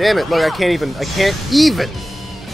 Damn it, look, I can't even, I can't even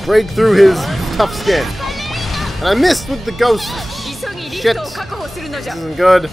break through his tough skin. And I missed with the ghost. Shit. This isn't good.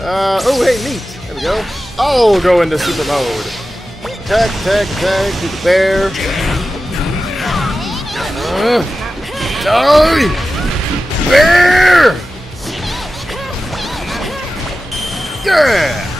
Uh, oh, hey, meat. There we go. I'll go into super mode. Tag, tag, tag do the bear. Uh, die! Bear! Yeah!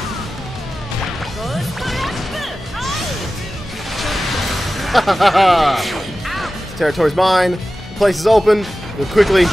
this territory's mine. The place is open. We'll quickly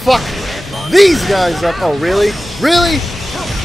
fuck these guys up. Oh, really? Really?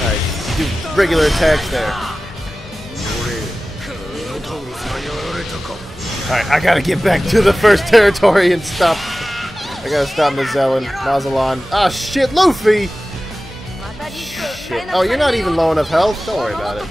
Alright, do regular attacks there. Alright, I gotta get back to the first territory and stop. I gotta stop Mazellan, Nazalan. Ah, shit, Luffy! Shit. Oh, you're not even low enough health? Don't worry about it.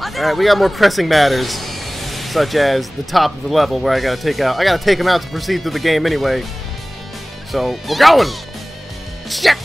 Alright, we got more pressing matters. Such as the top of the level where I gotta take out. I gotta take him out to proceed through the game anyway. So, we're going! Shit!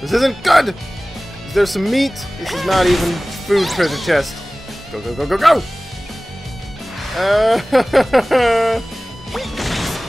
This isn't good! Is there some meat? This is not even food treasure chest. Go, go, go, go, go! Uh,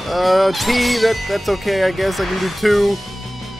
uh, T, that, that's okay, I guess. I can do two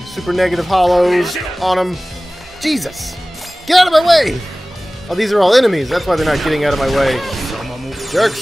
super negative hollows on him. Jesus! Get out of my way! Oh, these are all enemies. That's why they're not getting out of my way. Jerks.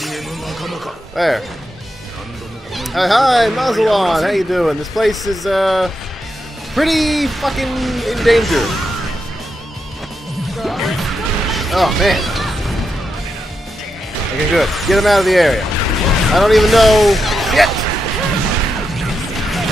There. Hi, hi, Mazalon. How you doing? This place is, uh, pretty fucking in danger. Oh, man. Okay, good. Get him out of the area. I don't even know... Shit!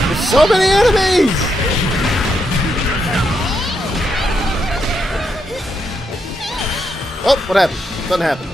There's so many enemies! Oh, what happened? Something happened.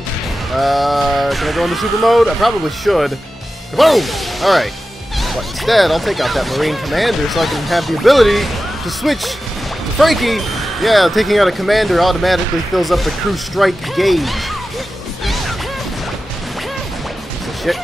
Uh, can I go into super mode? I probably should. Boom! Alright. But instead, I'll take out that Marine Commander so I can have the ability to switch to Franky. Yeah, taking out a Commander automatically fills up the crew strike gauge. So shit.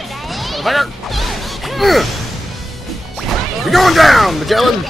You're going down, Magellan!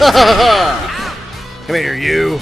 Come here, you.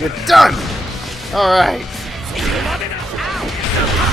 You're done! Alright.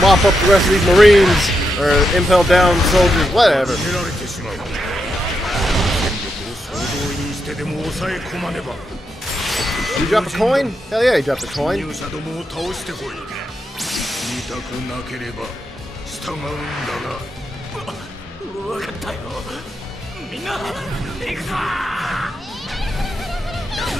Mop up the rest of these marines, or impel down soldiers, whatever. You drop a coin? Hell yeah, you dropped a coin.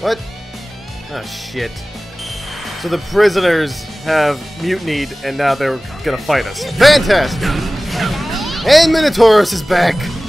What? Oh shit. So the prisoners have mutinied and now they're gonna fight us. Fantastic! And Minotaurus is back!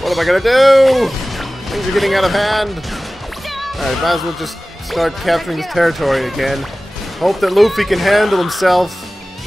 what am I gonna do? Things are getting out of hand. Alright, might as well just start capturing this territory again. Hope that Luffy can handle himself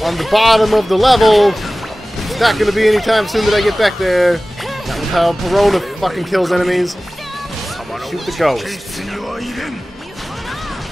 on the bottom of the level. It's not gonna be any time soon that I get back there. How Perona fucking kills enemies. Shoot the ghosts.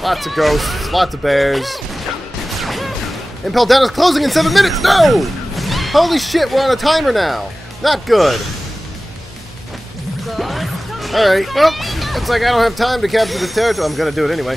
Lots of ghosts, lots of bears. Impel Down is closing in seven minutes! No! Holy shit, we're on a timer now. Not good. Alright, well, it's like I don't have time to capture this territory. I'm gonna do it anyway.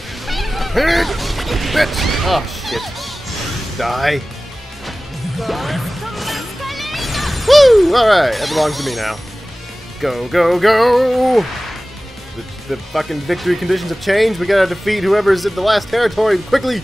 Bitch! Oh, shit. Die. Woo! Alright, that belongs to me now. Go, go, go! The, the fucking victory conditions have changed. We gotta defeat whoever's in the last territory quickly!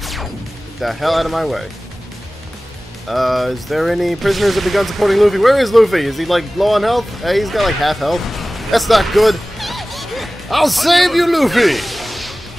Get the hell out of my way. Uh, is there any prisoners that begun supporting Luffy? Where is Luffy? Is he, like, low on health? Uh, he's got, like, half health. That's not good. I'll save you, Luffy!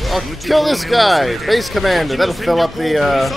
I'll kill this guy! Base commander. That'll fill up the, uh...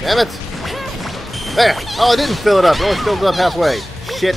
Damn it! There! Oh, I didn't fill it up. It only filled it up halfway. Shit.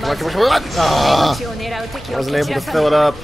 come on, come on, come on! Ah, I wasn't able to fill it up.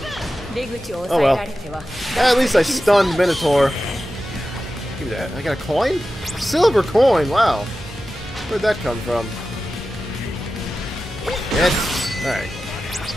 Oh well. At least I stunned Minotaur. Give me that. I got a coin? Silver coin, wow. Where'd that come from? Yes. Alright.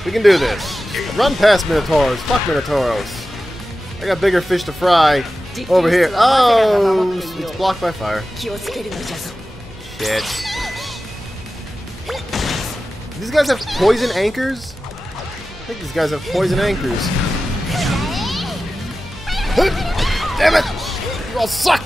We can do this. Run past Minotaurs. Fuck Minotauros. I got bigger fish to fry over here. Oh, it's blocked by fire. Shit. These guys have poison anchors? I think these guys have poison anchors. Damn it! You all suck!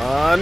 On.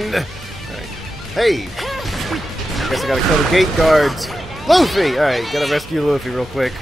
Hey! I guess I gotta kill the gate guards. Luffy! Alright, gotta rescue Luffy real quick.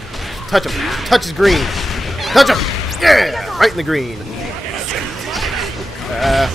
Touch him. Touch his green. Touch him! Yeah! Right in the green. Uh,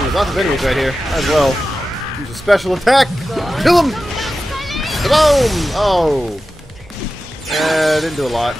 there's lots of enemies right here as well. Use a special attack. Kill him! Boom! Oh. Uh, didn't do a lot.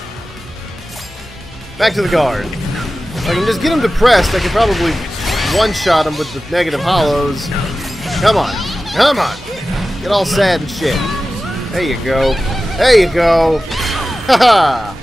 Back to the guard. If I can just get him depressed, I can probably one-shot him with the negative hollows. Come on. Come on. Get all sad and shit. There you go. There you go. Haha.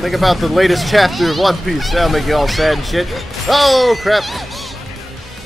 Think about the latest chapter of One Piece. That'll make you all sad and shit. Oh crap!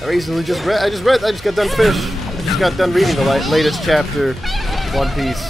I recently just read. I just read. I just got done fish. I just got done reading the la latest chapter, One Piece.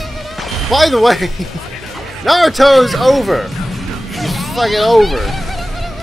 By the way, Naruto's over. Fucking over.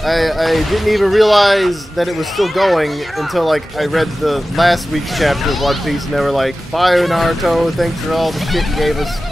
I, I didn't even realize that it was still going until like I read the last week's chapter of One Piece, and they were like, "Bye, Naruto. Thanks for all the shit you gave us."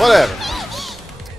Whatever.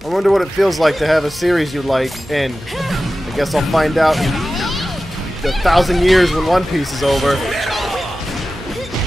I wonder what it feels like to have a series you like end. I guess I'll find out in a thousand years when One Piece is over.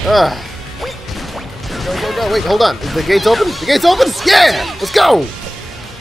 Ugh. Go, go, go. Wait, hold on. Is the gate's open? The gate's open? Yeah! Let's go!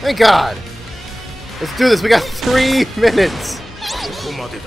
Thank God. Let's do this. We got three minutes.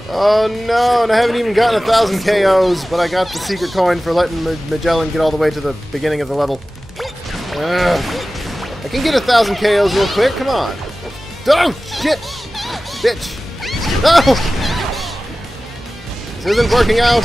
Oh no, and I haven't even gotten a thousand KOs, but I got the secret coin for letting Magellan get all the way to the beginning of the level. Ugh. I can get a thousand KOs real quick, come on. Oh, shit! Bitch! No! This isn't working out.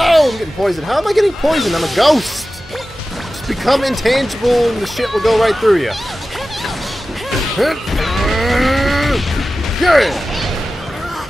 Oh, I'm getting poisoned. How am I getting poisoned? I'm a ghost! Just become intangible and the shit will go right through you. Yeah!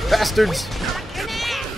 Bastards!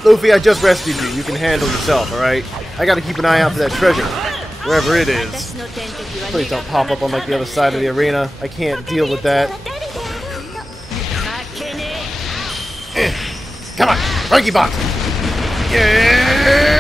Luffy, I just rescued you. You can handle yourself, alright? I gotta keep an eye out for that treasure wherever it is. Please don't pop up on like the other side of the arena. I can't deal with that. Come on, Franky Box! Yeah!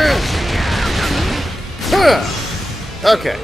Okay.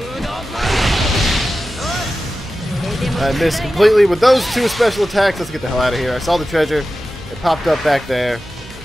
I missed completely with those two special attacks. Let's get the hell out of here. I saw the treasure. It popped up back there.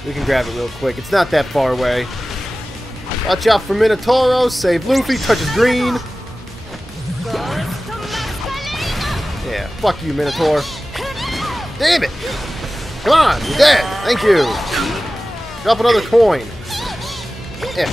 We can grab it real quick. It's not that far away. Watch out for Minotauro. Save Luffy. Touches green. Yeah, fuck you, Minotaur. Damn it! Come on, you're dead. Thank you. Drop another coin. Yeah.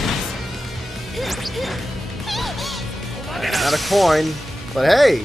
Not a coin, but hey,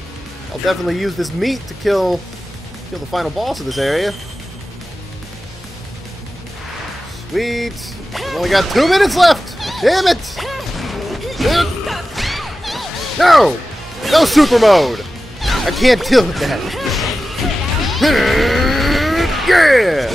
I'll definitely use this meat to kill kill the final boss of this area. Sweet. We've only got two minutes left. Damn it! No! No super mode! I can't deal with that. Yeah!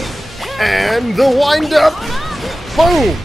And the wind up! Boom!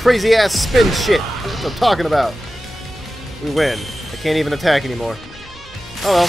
Crazy ass spin shit. That's what I'm talking about. We win. I can't even attack anymore. Oh well.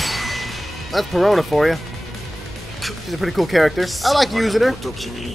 That's Perona for you. She's a pretty cool character. I like using her.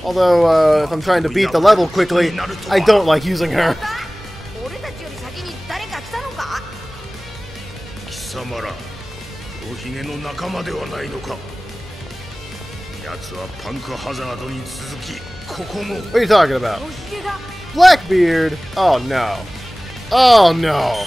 Although, uh, if I'm trying to beat the level quickly, I don't like using her. What are you talking about? Blackbeard? Oh no. Oh no.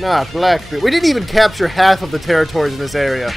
Not Blackbeard. We didn't even capture half of the territories in this area.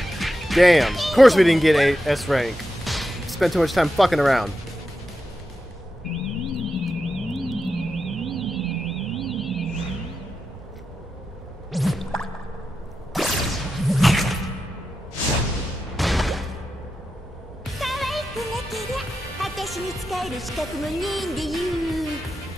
Damn. Of course we didn't get a S rank. Spent too much time fucking around.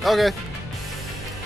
Okay.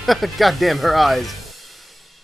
God damn her eyes.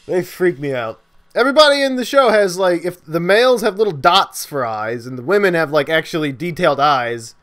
They freak me out Everybody in the show has like if the males have little dots for eyes and the women have like actually detailed eyes.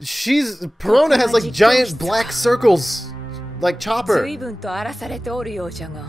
She's Perona has like giant black circles like Chopper. 随分と荒らされておるようじゃが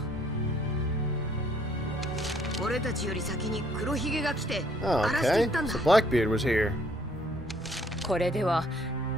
俺たちより先に黒ひげが来て Oh, 荒らしてい okay. ったんだ So Blackbeard was here. これでは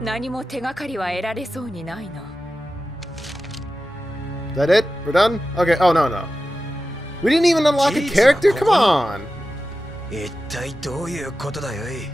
何も手がかりは得られそうにないな Is that it? We're done? Okay, oh no, no. We didn't even unlock a character? Come on! 一体どういうことだよ。い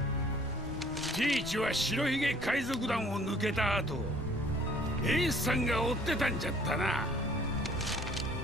ティーチは白ひげ海賊団を抜けた後エースさんが追ってたんじゃったな。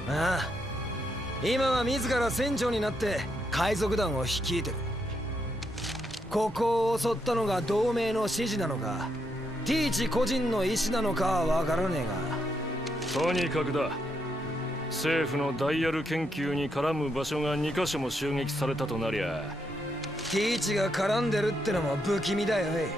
ああ今は自ら船長になって海賊団を率いてる。ここを襲ったのが同盟の指示なのかティーチ個人の意思なのかはわからねえが。とにかくだ政府のダイヤル研究に絡む場所が2カ所も襲撃されたとなりゃティーチが絡んでるってのも不気味だよい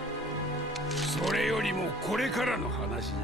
それよりもこれからの話だ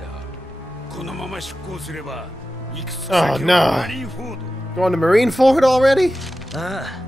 このまま出航すればいくつか先 Oh, no. はマリンフォード Going to Marineford already? ああ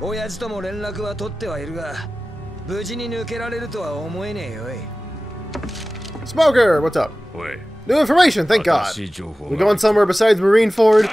親父とも連絡は取ってはいるが無事に抜けられるとは思えねえよい Smoker, what's up? おい New information, thank God. We're going somewhere besides Marineford.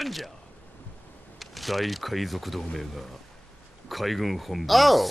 Oh,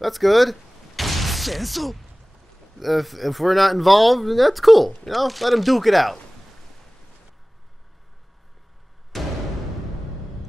that's good. If, if we're not involved, that's cool. You know, let them duke it out.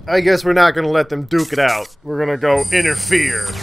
I guess we're not going to let them duke it out. We're going to go interfere.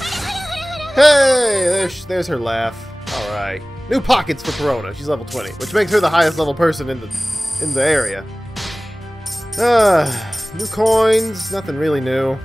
Hey, there's, there's her laugh. All right. New pockets for Perona. She's level 20, which makes her the highest level person in the in the area. Ah, new coins. Nothing really new.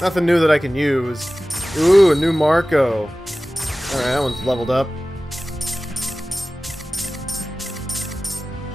Nothing new that I can use. Ooh, a new Marco. All right, that one's leveled up.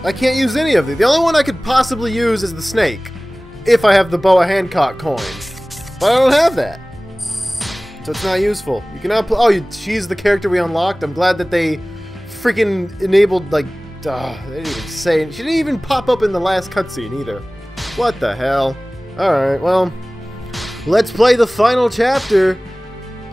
I can't use any of these. The only one I could possibly use is the snake, if I have the Boa Hancock coin. But I don't have that. So it's not useful. You can now pl- Oh, you, she's the character we unlocked. I'm glad that they freaking enabled, like, uh, they didn't even say. She didn't even pop up in the last cutscene either. What the hell? Alright, well, let's play the final chapter,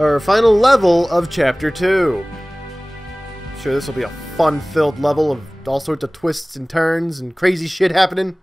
or final level of Chapter 2. Sure, this will be a fun-filled level of all sorts of twists and turns and crazy shit happening.